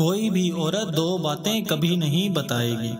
कोई भी औरत दो बातें कभी नहीं बताएगी।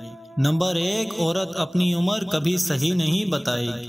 नंबर एक, औरत अपनी उम्र कभी सही नहीं बताएगी।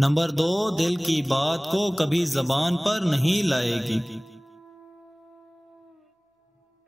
नंबर दो, दिल की बात को कभी जबान पर नहीं लाएगी।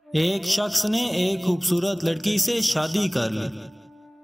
एक शख्स ने एक खूबसूरत लड़की से शादी कर ली।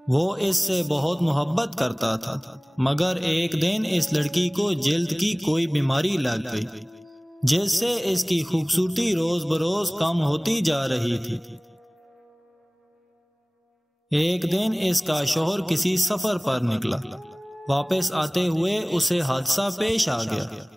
वो इससे बहुत मोहब्बत करता था, मगर एक दिन इस लड़की को जल्द की कोई बीमारी लग गई। जिससे इसकी खूबसूरती रोज बरोज कम होती जा रही थी। एक दिन इसका शोहर किसी सफ़र पर निकला। वापस आते हुए उसे हादसा पेश आ गया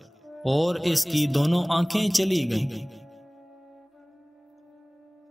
और इसकी दोनों आँखें चली गईं।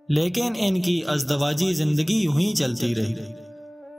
लेकिन इनकी अजदवाजी ज़िंदगी यूँ ही चलती रही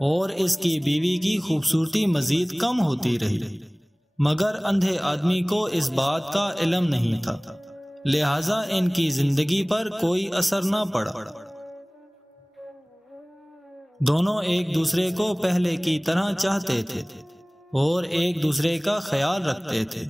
और इसकी बीवी की खूबसूरती मजीद कम होती रही। मगर अंधे आदमी को इस बात का इलम नहीं था। लिहाजा इनकी ज़िंदगी पर कोई असर न पड़ा। दोनों एक दूसरे को पहले की तरह चाहते थे और एक दूसरे का ख्याल रखते थे।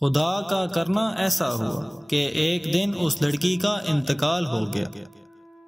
खुदा का करना ऐसा हुआ कि एक दिन उस लड़की का इंतकाल हो गया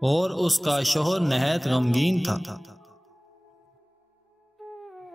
और उसका शोहर नहायत गमगीन था।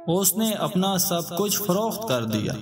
उसने अपना सब कुछ फरोख्त कर दिया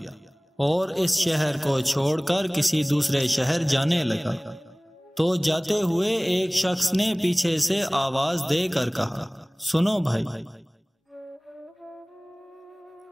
और इस शहर को छोड़कर किसी दूसरे शहर जाने लगा। तो जाते हुए एक शख्स ने पीछे से आवाज़ देकर कहा, सुनो भाई,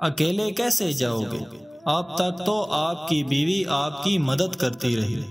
अकेले कैसे जाओगे? अब तक तो आपकी बीवी आपकी मदद करती रही,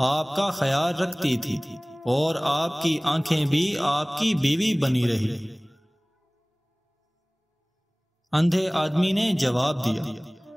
आपका ख्याल रखती थी और आपकी आँखें भी आपकी बीवी बनी रही। अंधे आदमी ने जवाब दिया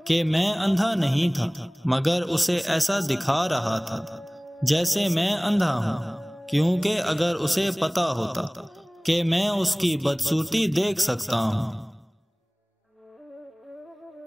कि मैं अंधा नहीं था, मगर उसे ऐसा दिखा रहा था, जैसे मैं अंधा हूँ। क्योंकि अगर उसे पता होता कि मैं उसकी बदसूरती देख सकता हूँ।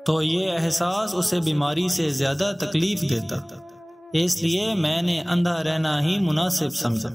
तो ये एहसास उसे बीमारी से ज़्यादा तकलीफ़ देता। इसलिए मैंने अंधा रहना ही मुनासिब समझा।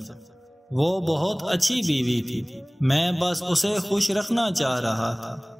वो बहुत अच्छी बीवी थी। मैं बस उसे खुश रखना चाह रहा था।